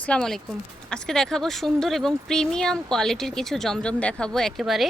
আসসালামু আলাইকুম। আজকে দেখাবো সুন্দর এবং প্রিমিয়াম কোয়ালিটির কিছু জমজম দেখাবো একেবারে।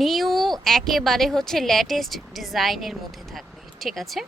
নিউ, একেবারে হচ্ছে লেটেস্ট ডিজাইনের মধ্যে থাকবে। ঠিক আছে?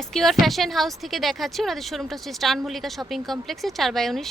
এসকিউআর ফ্যাশন হাউস থেকে দেখাচ্ছি। ওনাদের শোরুমটা হচ্ছে স্টার মল্লিকা শপিং কমপ্লেক্সে চার বাই উনিশ।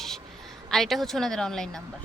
আর এটা হচ্ছে ওনাদের অনলাইন নাম্বার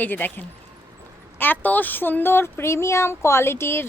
এই যে দেখেন, এত সুন্দর প্রিমিয়াম কোয়ালিটির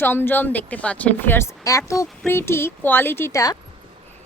জমজম দেখতে পাচ্ছেন ফিয়ার্স এত প্রিটি কোয়ালিটিটা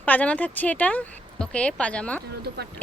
পাজামা থাকছে এটা। ওকে পাজামা।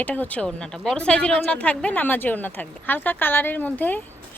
এটা হচ্ছে ওড়নাটা। বড় সাইজের ওড়না থাকবে নামাজে ওড়না থাকবে। হালকা কালারের মধ্যে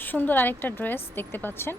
সুন্দর আরেকটা ড্রেস দেখতে পাচ্ছেন।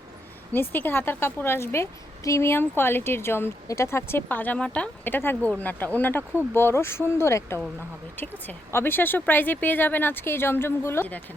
নিচ থেকে হাতার কাপড় আসবে প্রিমিয়াম কোয়ালিটির জম এটা থাকছে পাজামাটা এটা থাকবে ওড়নাটা। ওড়নাটা খুব বড় সুন্দর একটা ওড়না হবে ঠিক আছে? অবিশ্বাস্য প্রাইজে পেয়ে যাবেন আজকে এই জমজমগুলো। দেখেন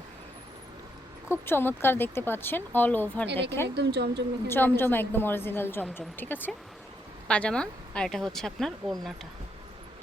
খুব চমৎকার দেখতে পাচ্ছেন অল ওভার দেখেন একদম জমজম জমজম একদম অরিজিনাল জমজম ঠিক আছে? পাজামা আর এটা হচ্ছে আপনার ওড়নাটা।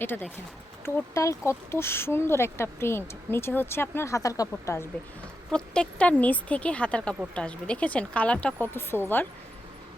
এটা দেখেন টোটাল কত সুন্দর একটা প্রিন্ট নিচে হচ্ছে আপনার হাতার কাপড়টা আসবে। প্রত্যেকটা নিচ থেকে হাতার কাপড়টা আসবে। দেখেছেন? কালারটা কত সোভার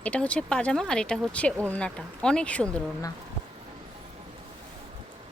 এটা হচ্ছে পাজামা আর এটা হচ্ছে ওড়নাটা। অনেক সুন্দর ওড়না।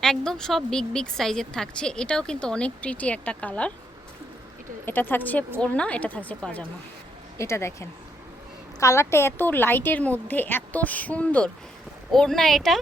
একদম সব বিগ বিগ সাইজের থাকছে। এটাও কিন্তু অনেক প্রিটি একটা কালার এটা- থাকছে ওড়না, এটা থাকছে পাজামা। এটা দেখেন। কালারটা এত লাইটের মধ্যে, এত সুন্দর। ওড়না এটা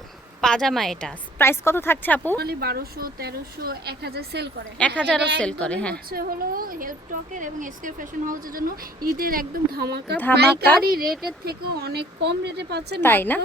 পাজামা এটা। প্রাইস কত থাকছে আপু? টোটালি 1200 1300 1000 সেল করে। 1000 ও এটা sell করে, হ্যাঁ। হচ্ছে হলো হেল্প টকের এবং এসকে ফ্যাশন হাউসের জন্য ঈদের একদম ধামাকা। পাইকারি রেটের থেকে অনেক কম রেটে পাচ্ছেন তাই না?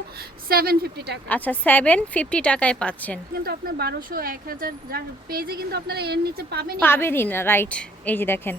750 টাকা। আচ্ছা সেভেন ফিফটি টাকায় পাচ্ছেন। কিন্তু আপনার 1200 1000 যার পেজে কিন্তু আপনারা এর নিচে পাবেনই পাবেনই না রাইট এই যে দেখেন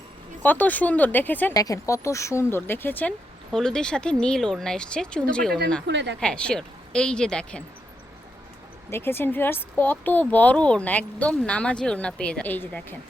কত সুন্দর দেখেছেন? দেখেন কত সুন্দর দেখেছেন? হলুদের সাথে নীল ওড়না এসছে আমি ওড়না। হ্যাঁ শিওর এই যে দেখেন দেখেছেন ভিউয়ার্স কত বড় ওড়না, একদম নামাজি ওড়না পেয়ে যায় এই যে দেখেন,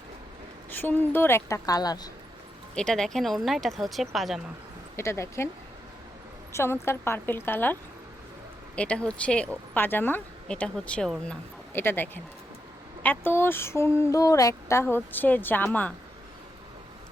সুন্দর একটা কালার এটা দেখেন ওড়না, এটা হচ্ছে পাজামা। এটা দেখেন, চমৎকার পার্পেল কালার এটা হচ্ছে পাজামা, এটা হচ্ছে ওড়না। এটা দেখেন, এত সুন্দর একটা হচ্ছে জামা।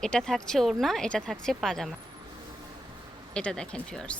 এটা থাকছে ওড়না, এটা থাকছে পাজামা। এটা দেখেন ফিয়ার্স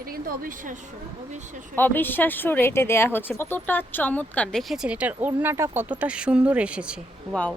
এটা কিন্তু অবিশ্বাস্য অবিশ্বাস্য অবিশ্বাস্য রেটে দেয়া হচ্ছে। কতটা চমৎকার দেখেছেন এটার ওড়নাটা কতটা সুন্দর এসেছে। ওয়াও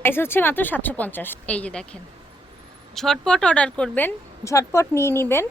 প্রাইস হচ্ছে মাত্র সাতশো পঞ্চাশ। এই যে দেখেন ঝটপট অর্ডার করবেন ঝটপট নিয়ে নেবেন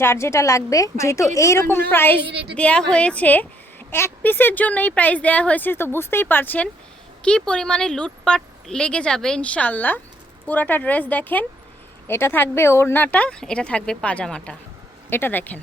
যার যেটা লাগবে। যেহেতু এইরকম প্রাইস দেয়া। হয়েছে এক পিসের জন্য এই প্রাইস দেয়া হয়েছে তো বুঝতেই পারছেন কি পরিমাণে লুটপাট লেগে যাবে ইনশাল্লাহ পুরাটা ড্রেস দেখেন এটা থাকবে ওড়নাটা এটা থাকবে পাজামাটা। এটা দেখেন।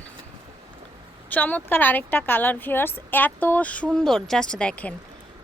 চমৎকার আরেকটা কালার ভিউয়ার্স এত সুন্দর জাস্ট দেখেন।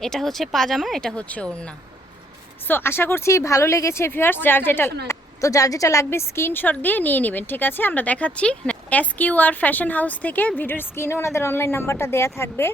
এটা হচ্ছে পাজামা এটা হচ্ছে ওড়না। সো আশা করছি ভালো লেগেছে ভিউয়ার্স যার যেটা তো যার যেটা লাগবে স্ক্রিনশট দিয়ে নিয়ে নেবেন ঠিক আছে? আমরা দেখাচ্ছি। S Q R fashion house থেকে ভিডিওর স্ক্রিনে ওনাদের অনলাইন নাম্বারটা দেয়া থাকবে।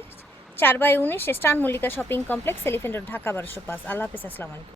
চার বাই উনিশ স্টান Mallika shopping complex elephant Dhaka বারোশো পাঁচ আল্লাহ হাফিজ আসসালামু আলাইকুম।